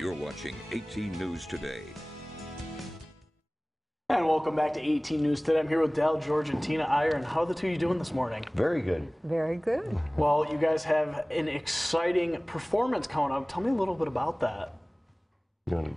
You're watching 18 News Today. And welcome back to 18 News Today. I'm here with Dale George and Tina Iron. How are the two of you doing this morning? Very good. Very good. Well, you guys have an exciting performance coming up. Tell me a little bit about that. You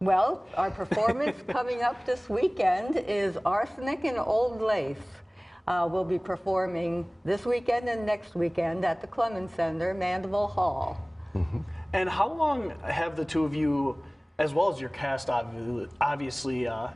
Well, our performance coming up this weekend is Arsenic and Old Lace. Uh, we'll be performing this weekend and next weekend at the Clemens Center, Mandeville Hall. And how long have the two of you, as well as your cast, obviously, uh,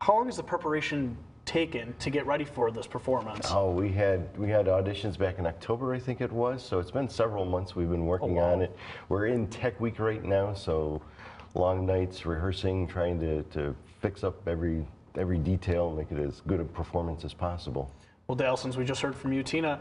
how long has the preparation taken to get ready for this performance? Oh, we had we had auditions back in October, I think it was. So it's been several months we've been working wow. on it. We're in Tech Week right now, so long nights rehearsing, trying to, to fix up every every detail, make it as good a performance as possible. Well, Dale, since we just heard from you, Tina,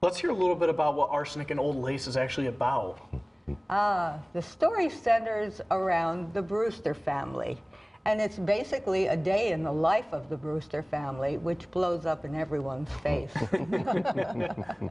let's hear a little bit about what Arsenic and Old Lace is actually about. The story centers around the Brewster family. And it's basically a day in the life of the Brewster family, which blows up in everyone's face.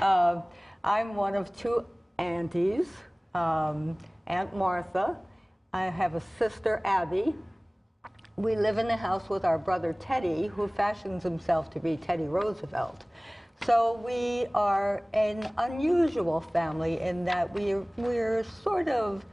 Um, I'm one of two aunties, um, Aunt Martha. I have a sister, Abby. We live in the house with our brother Teddy, who fashions himself to be Teddy Roosevelt. So we are an unusual family in that we we're sort of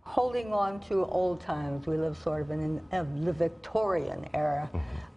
holding on to old times. We live sort of in an, the Victorian era.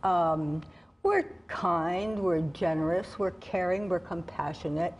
Um, we're kind, we're generous, we're caring, we're compassionate,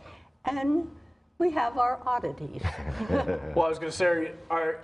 and we have our oddities. Well, I was going to say, are,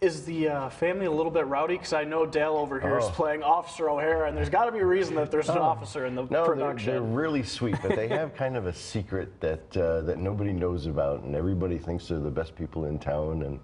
is the uh, family a little bit rowdy? Because I know Dale over here is Oh. playing Officer O'Hara, and there's got to be a reason that there's an officer in the No, they're, production. they're really sweet, but they have kind of a secret that uh, that nobody knows about, and everybody thinks they're the best people in town, and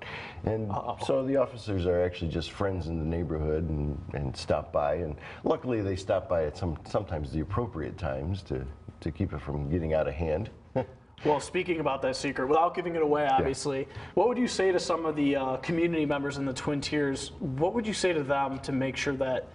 and so the officers are actually just friends in the neighborhood and, and stop by, and luckily they stop by at some sometimes the appropriate times to to keep it from getting out of hand. Well, speaking about that secret, without giving it away, obviously, what would you say to some of the uh, community members in the Twin Tiers? What would you say to them to make sure that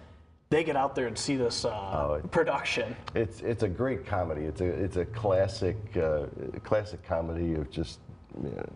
they get out there and see this uh, Oh, production? It's it's a great comedy. It's a it's a classic uh, classic comedy of just you know,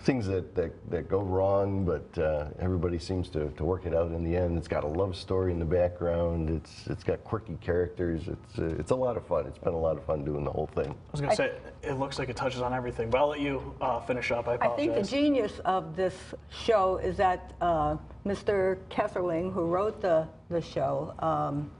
things that, that, that go wrong, but uh, everybody seems to, to work it out in the end. It's got a love story in the background. It's it's got quirky characters. It's uh, it's a lot of fun. It's been a lot of fun doing the whole thing. I was going to say, it looks like it touches on everything, but I'll let you uh, finish up. I I think the genius of this show is that uh, Mr. Kesselring, who wrote the, the show, um,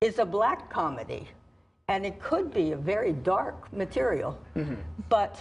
is a black comedy. And it could be a very dark material. But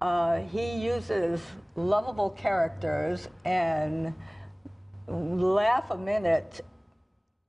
uh, he uses lovable characters and laugh a minute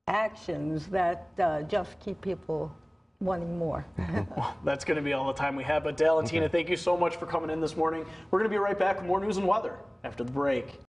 actions that uh, just keep people wanting more. That's going to be all the time we have. But Dale and Tina, thank you so much for coming in this morning. We're going to be right back with more news and weather after the break.